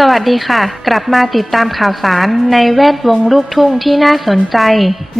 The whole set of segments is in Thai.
สวัสดีค่ะ กลับมาติดตามข่าวสารในแวดวงลูกทุ่งที่น่าสนใจ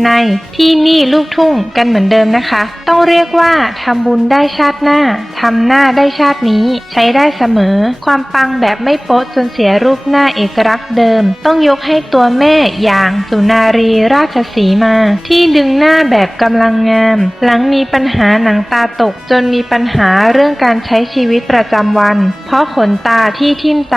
ในที่นี่ลูกทุ่งกันเหมือนเดิมนะคะ ต้องเรียกว่าทำบุญได้ชาติหน้าทำหน้าได้ชาตินี้ ใช้ได้เสมอ ความปังแบบไม่โป๊ะจนเสียรูปหน้าเอกลักษณ์เดิม ต้องยกให้ตัวแม่อย่างสุนารีราชสีมา ที่ดึงหน้าแบบกำลังงาม หลังมีปัญหาหนังตาตก จนมีปัญหาเรื่องการใช้ชีวิตประจำวัน เพราะขนตาที่ทิ่มต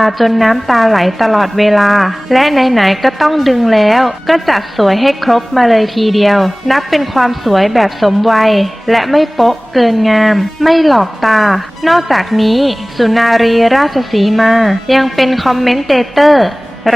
าจนน้ำตาไหลตลอดเวลา และไหนๆก็ต้องดึงแล้ว ก็จัดสวยให้ครบมาเลยทีเดียว นับเป็นความสวยแบบสมวัย และไม่โป๊ะเกินงาม ไม่หลอกตา นอกจากนี้ สุนารีราชสีมา ยังเป็นคอมเมนเตเตอร์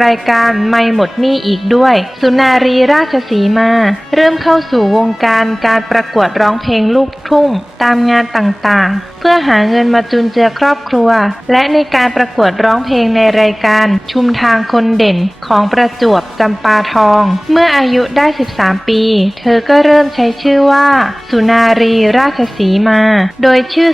รายการไม่หมดหนี้อีกด้วย สุนารีราชสีมา เริ่มเข้าสู่วงการการประกวดร้องเพลงลูกทุ่ง ตามงานต่างๆ เพื่อหาเงินมาจุนเจือครอบครัว และในการประกวดร้องเพลงในรายการชุมทางคนเด่นของประจวบจำปาทอง เมื่ออายุได้ 13 ปี เธอก็เริ่มใช้ชื่อว่า สุนารีราชสีมา โดยชื่อ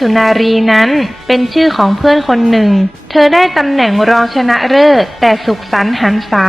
สุนารีนั้นเป็นชื่อของเพื่อนคนหนึ่งเธอได้ตำแหน่งรองชนะเลิศ แต่สุขสันต์หันษา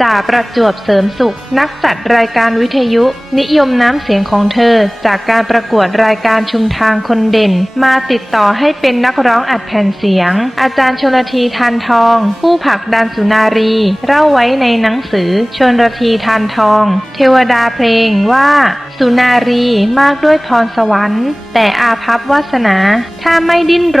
จ่าประจวบเสริมสุข นักจัดรายการวิทยุ นิยมน้ำเสียงของเธอ จากการประกวดรายการชุมทางคนเด่น มาติดต่อให้เป็นนักร้องอัดแผ่นเสียง อาจารย์ชนลทีทานทอง ผู้ผักดันสุนารี เล่าไว้ในหนังสือชนลทีทานทอง เทวดาเพลงว่า สุนารีมากด้วยพรสวรรค์ แต่อาภัพวาสนา ถ้าไม่ดิ้นร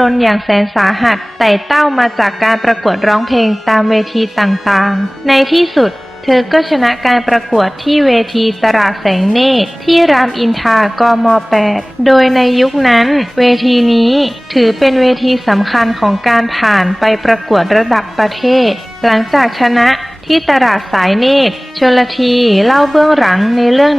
นอย่างแสนสาหัสไต่เต้ามาจากการประกวดร้องเพลงตามเวทีต่างๆ ในที่สุด เธอก็ชนะการประกวดที่เวทีตลาดแสงเนตรที่รามอินทากม 8 โดยในยุคนั้น เวทีนี้ถือเป็นเวทีสำคัญของการผ่านไปประกวดระดับประเทศ หลังจากชนะที่ตลาดสายเนตรชลทีเล่าเบื้องหลังในเรื่อง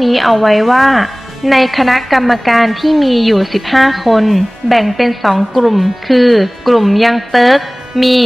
นี้เอาไว้ว่า ในคณะกรรมการที่มีอยู่ 15 คน แบ่งเป็นสองกลุ่ม คือ กลุ่มยังเติร์กมี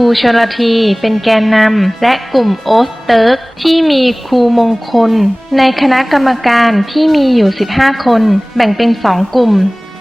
รูชลทีเป็นแกนนำและกลุ่มโอสเติร์กที่มีครูมงคล ในคณะกรรมการที่มีอยู่ 15 คน แบ่งเป็นสองกลุ่ม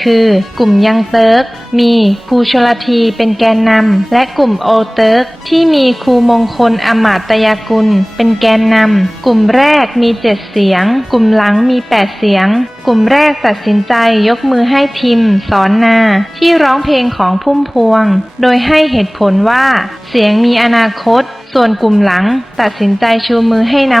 คือกลุ่มยังเติร์กมีครูชลทีเป็นแกนนำ และกลุ่มโอเติร์กที่มีครูมงคลอมาตยากุล เป็นแกนนำ กลุ่มแรกมี7เสียง กลุ่มหลังมี8เสียง กลุ่มแรกตัดสินใจยกมือให้ทิม สอนนา ที่ร้องเพลงของพุ่มพวง โดยให้เหตุผลว่า เสียงมีอนาคต ส่วนกลุ่มหลังตัดสินใจชูมือให้น้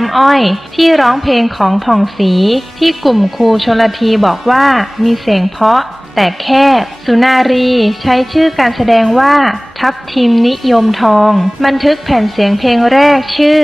ำอ้อย ที่ร้องเพลงของผ่องศรีที่กลุ่มครูชนลทีบอกว่ามีเสียงเพาะแต่แค่สุนารีใช้ชื่อการแสดงว่า ทับทิมนิยมทอง บันทึกแผ่นเสียงเพลงแรกชื่อ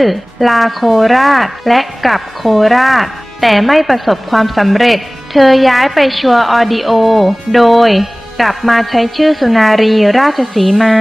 ลาโคราช และกลับโคราช แต่ไม่ประสบความสำเร็จ เธอย้ายไปชัวออดิโอ โดย กลับมาใช้ชื่อสุนารีราชสีมา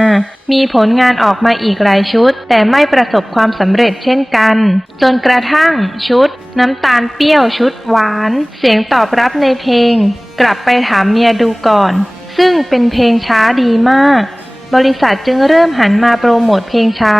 มีผลงานออกมาอีกหลายชุด แต่ไม่ประสบความสำเร็จเช่นกัน จนกระทั่งชุด น้ำตาลเปรี้ยวชุดหวาน เสียงตอบรับในเพลง กลับไปถามเมียดูก่อน ซึ่งเป็นเพลงช้าดีมาก บริษัทจึงเริ่มหันมาโปรโมทเพลงช้า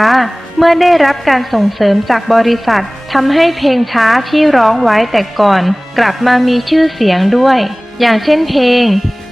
เมื่อได้รับการส่งเสริมจากบริษัททำให้เพลงช้าที่ร้องไว้แต่ก่อน กลับมามีชื่อเสียงด้วย อย่างเช่นเพลง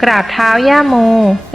กราบเท้าย่าโม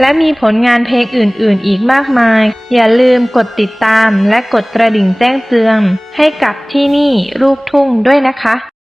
และมีผลงานเพลงอื่นๆ อีกมากมาย อย่าลืมกดติดตามและกดกระดิ่งแจ้งเตือนให้กับที่นี่ลูกทุ่งด้วยนะคะ